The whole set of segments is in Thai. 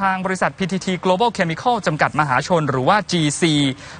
ทางบริษัท PTT Global Chemical จำกัดมหาชนหรือว่า GC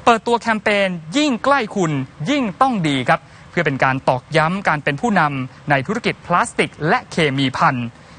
เปิดตัวแคมเปญยิ่งใกล้คุณยิ่งต้องดีครับ เพื่อเป็นการตอกย้ำการเป็นผู้นำในธุรกิจพลาสติก และเคมีพัน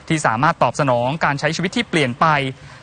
ที่สามารถตอบสนองการใช้ชีวิตที่เปลี่ยนไป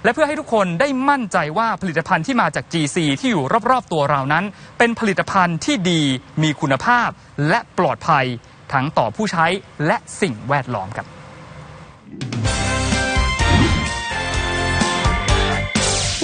และเพื่อให้ทุกคนได้มั่นใจว่าผลิตภัณฑ์ที่มาจาก GC ที่อยู่รอบๆตัวเรานั้น เป็นผลิตภัณฑ์ที่ดี มีคุณภาพ และปลอดภัย ทั้งต่อผู้ใช้และสิ่งแวดล้อมครับ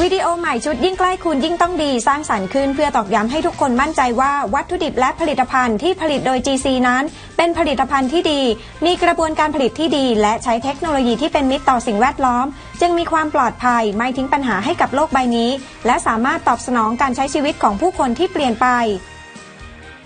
วิดีโอใหม่ชุดยิ่งใกล้คุณยิ่งต้องดีสร้างสรรค์ขึ้น เพื่อตอกย้ำให้ทุกคนมั่นใจว่าวัตถุดิบและผลิตภัณฑ์ที่ผลิตโดย GC นั้น เป็นผลิตภัณฑ์ที่ดี มีกระบวนการผลิตที่ดี และใช้เทคโนโลยีที่เป็นมิตรต่อสิ่งแวดล้อม จึงมีความปลอดภัยไม่ทิ้งปัญหาให้กับโลกใบนี้ และสามารถตอบสนองการใช้ชีวิตของผู้คนที่เปลี่ยนไป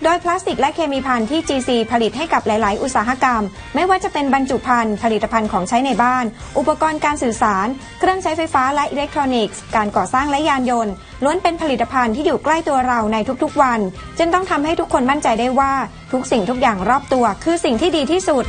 โดยพลาสติกและเคมีภัณฑ์ที่ GC ผลิตให้กับหลาย ๆ อุตสาหกรรม ไม่ว่าจะเป็นบรรจุภัณฑ์ผลิตภัณฑ์ของใช้ในบ้าน อุปกรณ์การสื่อสาร เครื่องใช้ไฟฟ้าและอิเล็กทรอนิกส์ การก่อสร้างและยานยนต์ ล้วนเป็นผลิตภัณฑ์ที่อยู่ใกล้ตัวเราในทุก ๆ วัน จึงต้องทำให้ทุกคนมั่นใจได้ว่าทุกสิ่งทุกอย่างรอบตัว คือสิ่งที่ดีที่สุด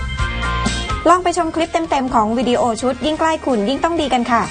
ลองไปชมคลิปเต็ม ๆ ของวิดีโอชุดยิ่งใกล้คุณยิ่งต้องดีกันค่ะ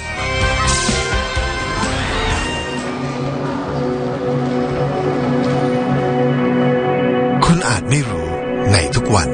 อาจไม่รู้ ในทุกวัน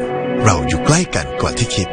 เราอยู่ใกล้กันกว่าที่คิด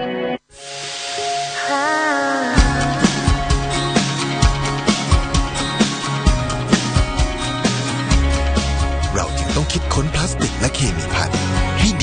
เราจึงต้องคิดค้นพลาสติกและเคมีภัณฑ์ให้ดี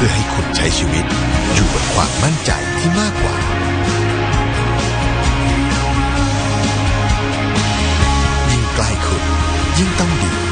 พื่อให้คุณใช้ชีวิต อยู่บนความมั่นใจที่มากกว่า ยิ่งใกล้คุณยิ่งต้องดี